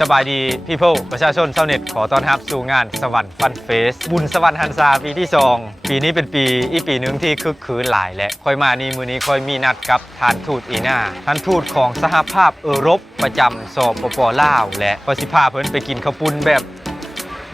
สบายดี people ประชาชนชาวเน็ต ขอต้อนรับสู่งานสวรรค์ฟันเฟส บุญสวรรค์ฮันซาปีที่2ปีนี้เป็นปีอีปีหนึ่งที่คึกคืนหลายและค่อยมานี่มือนี้ค่อยมีนัดกับทานทูตอีนาทานทูตของสหภาพเอรบประจำสอบปปลาวและพอสิพาเพิ่นไปกินข้าวปุ้นแบบ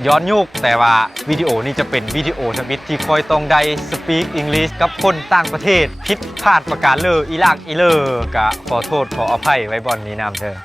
ย้อนยุคแต่ว่าวิดีโอนี้จะเป็นวิดีโอทวิตที่คอยต้องได้สปีกอังกฤษกับคนต่างประเทศผิดพลาดประการเลออีลากอีเลอกะขอโทษขออภัยไว้บอนนี้นำเธอ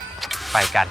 ไปกัน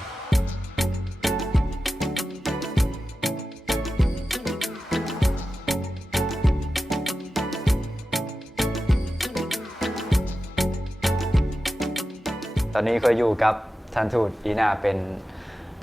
ตอนนี้ก็อยู่กับท่านทูตอีนาเป็น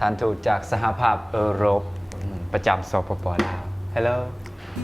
ท่านทูตจากสหภาพเออโรปอืมประจำสปปลาว Hello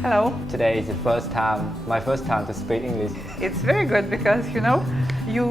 Hello. today is the first time my first time to speak English It's very good because you know you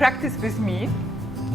practice with me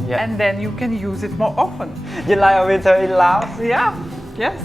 yeah and then you can use it more often. you like winter in Laos Yeah. Yes.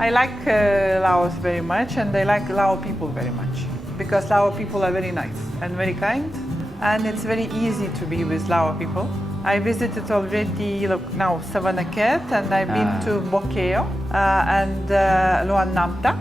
I like uh, Laos very much and I like Lao people very much because Lao people are very nice and very kind and it's very easy to be with Lao people. I visited already look, now Savannakhet and I've been Ah. to Bokeo uh, and uh, Luan Namta.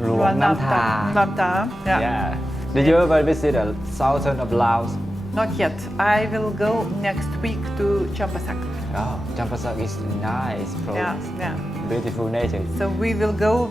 Luang Namta. Namta. Yeah. yeah did you ever visit the southern of Laos not yet. I will go next week to Champasak. Oh, Champasak is nice place. Yeah, yeah. Beautiful nature. So we will go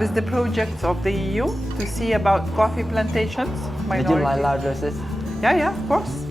with the projects of the EU to see about coffee plantations. Did you like minorities. dresses? Yeah, yeah, of course.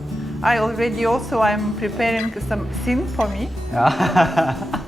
I already also I'm preparing some sin for me.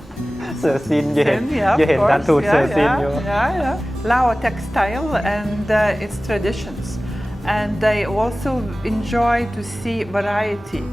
Sir Sin, you yeah, yeah, yeah, yeah, yeah. Lao textile and uh, its traditions and I also enjoy to see variety,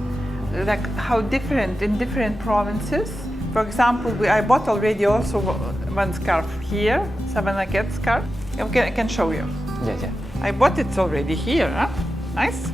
like how different in different provinces. For example, we, I bought already also one scarf here, Savanaket scarf. Okay, I can show you. Yeah, yeah. I bought it already here. Huh? Nice.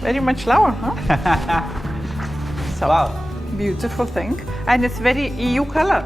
Very much lower, huh? so, wow. Beautiful thing. And it's very EU color.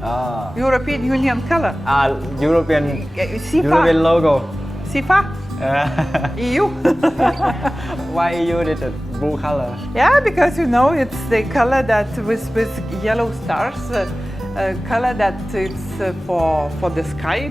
Ah. European Union color. Ah, European, European logo. SIFA. EU. Why EU is a blue color? Yeah, because you know it's the color that with with yellow stars. Uh, uh, color that it's uh, for for the sky,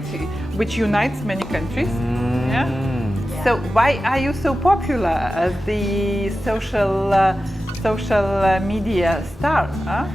which unites many countries. Mm. Yeah? yeah. So why are you so popular as the social uh, social uh, media star? Huh?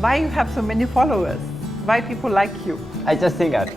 Why you have so many followers? Why people like you? I just think that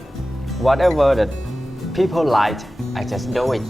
whatever that people like I just do it.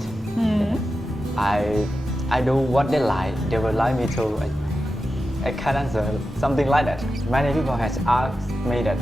I I do what they like they will like me too. I, I can't answer something like that. Many people has asked me that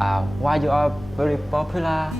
uh, why you are very popular?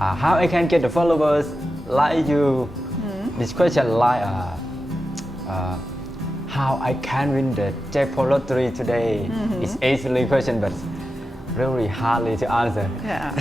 Uh, how I can get the followers like you? This question like uh, uh, how I can win the jackpot lottery today? Is easily question but really hardly to answer Yeah.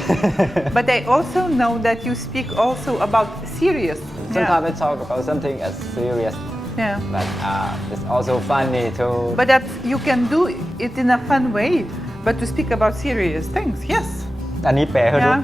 but I also know that you speak also about serious. Sometimes I talk about something as serious, Yeah. yeah. but uh, it's also funny too. But that you can do it in a fun way. But to speak about serious things, yes. อันนี้แปลให้ดู Yeah.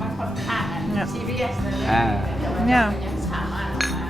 มันค่อนข้างอะซีเรียสนะ อ่า แต่ว่า เนี่ย มันยังสามารถออกมา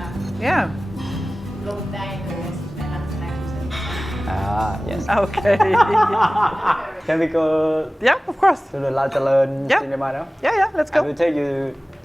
Yeah. ลงได้โดย ย อ่า yes Okay. can we go yeah, of course. to the La Jalern Yeah. cinema now Yeah, yeah. Let's I go. will take you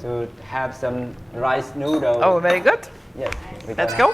to have some rice noodle Oh, very good. yes we Let's go.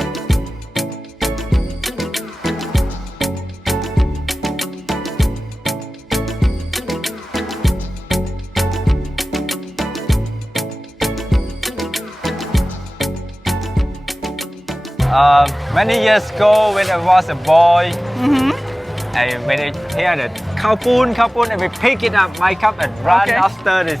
Um, many years ago, when I was a boy, mm-hmm. I, when I hear the kapoon, kapoon, and we pick it up, my cup, and run okay. after this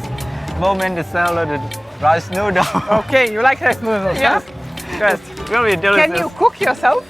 moment to sell the rice noodle. okay, you like rice noodle? Yeah. Yes, really delicious. Can you cook yourself?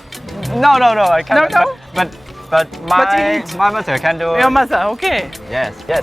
No, no, no, I can't. No, no? But, but, but my, but my mother can do Your mother, okay. Yes, yes.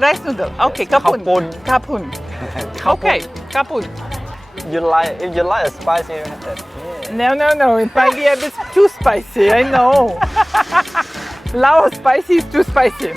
Rice noodle, okay, yes. kapoon. Kapoon. Kapoon. Okay, kapoon. You like, if you like a spicy, you have that. No, no, no. It might be a bit too spicy. I know. Lao spicy is too spicy.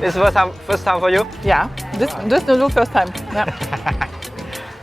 It's first time first time for you. Yeah, this this noodle first time. Yeah.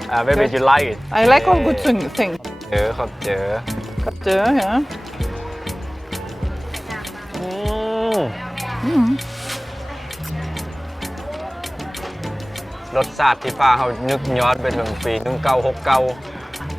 Uh, maybe Good. you like it. I like all good thing- things. เจอครับเจอ Kapte, yeah. อืมรสชาติที่พาเขานึกย้อนไปถึงปี 1969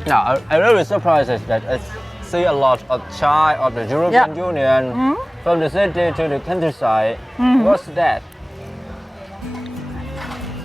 now, I, I really surprised that I see a lot of Chai of the European Yeah. Union from the city to the countryside. What's that?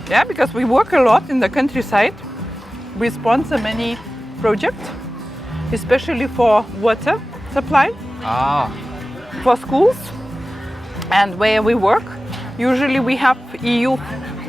Yeah, because we work a lot in the countryside. We sponsor many projects, especially for water supply, Ah, for schools, and where we work. Usually we have EU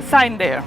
sign there.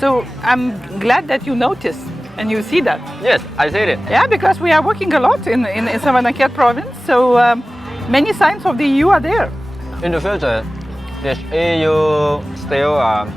So I'm glad that you notice and you see that. yes, I see it. Yeah, because we are working a lot in, in, in Savannakhet province, so um, many signs of the EU are there. In the future, this EU still um,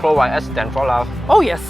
provide assistance for us. Oh, yes.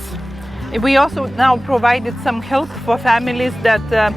We also now provided some help for families that uh,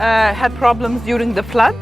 uh, had problems during the flood.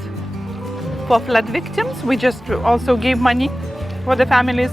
For flood victims, we just also gave money for the families.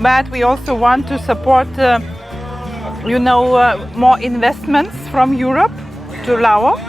But we also want to support, uh, you know, uh, more investments from Europe to Laos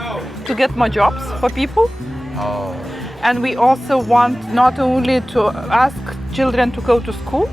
to get more jobs for people. Oh. And we also want not only to ask children to go to school,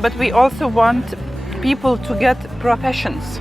but we also want people to get professions,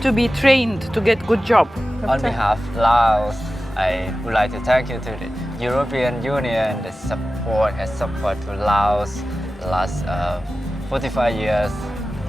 to be trained to get good job. On behalf of Laos, I would like to thank you to the European Union the support and support to Laos last uh, 45 years.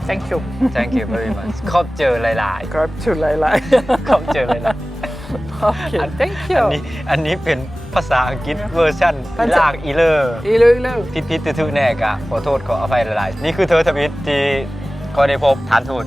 Thank you. Thank you very much ขอบเจอหลาย Grab to Laila. ๆขอบเจอหลาย okay, thank ๆอันนี้ you. อันนี้เป็นภาษาอังกฤษเวอร์ชันภาษาลากอีเลอร์ Hello, hello. พิษพิษทุแน่กะขอโทษขออภัยหลายๆ นี่คือเธอทวิตที่ก็ได้พบฐานทูต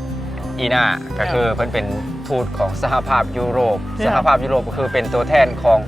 อีนาก็คือเพิ่นเป็นทูตของสหภาพยุโรป Yeah. สหภาพยุโรปก็คือเป็นตัวแทนของ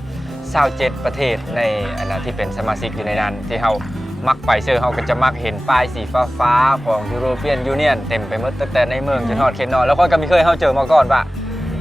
27ประเทศในอันนะที่เป็นสมาชิกอยู่ในนั้นที่เฮา มักไปเชื่อเฮาก็จะมักเห็นป้ายสีฟ้าฟ้าๆของยูโรเปียนยูเนียนเต็มไปหมดตั้งแต่ในเมืองจนฮอดเคนนอนแล้วก็มีเคยเฮาเจอมาก่อนว่า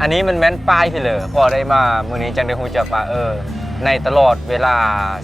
อันนี้มันแม่นป้ายพี่เลยพอได้มามือนี้จังได้ฮู้จักว่าเออ ในตลอดเวลา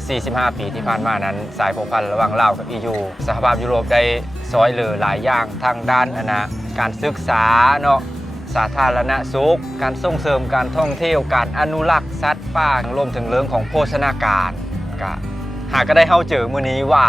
45 ปีที่ผ่านมานั้น สายผูกพันระหว่างลาวกับ EU สหภาพยุโรปได้ซอยเหลือหลายอย่างทางด้านอนนะการศึกษาเนาะสาธารณสุข การส่งเสริมการท่องเที่ยว การอนุรักษ์สัตว์ป่ารวมถึงเรื่องของโภชนาการก็ หากก็ได้เข้าเจอมื้อนี้ว่า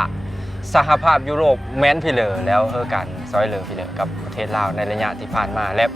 สหภาพยุโรปแม้นพี่เหลอแล้วเออการซอยเหลือพี่เหลอกับประเทศลาวในระยะที่ผ่านมาและ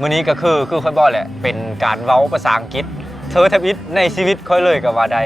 มื้อนี้ก็คือคือค่อยบอกแหละเป็นการเว้าภาษาอังกฤษ เธอทวิตในชีวิตค่อยเลยกับว่าใด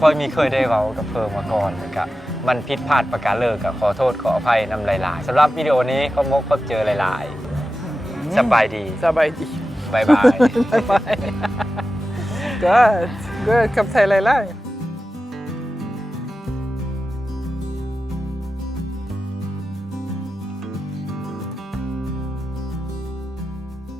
ค่อยมีเคยได้เว้ากับเพิ่มมาก่อนนะครับมันผิดพลาดประการเลิกกับขอโทษขออภัยนำหลายๆสำหรับวิดีโอนี้ก็มกพบเจอหลายๆสบายดี Sabaidi. บายบาย Bye bye. good, good. Come say Laila.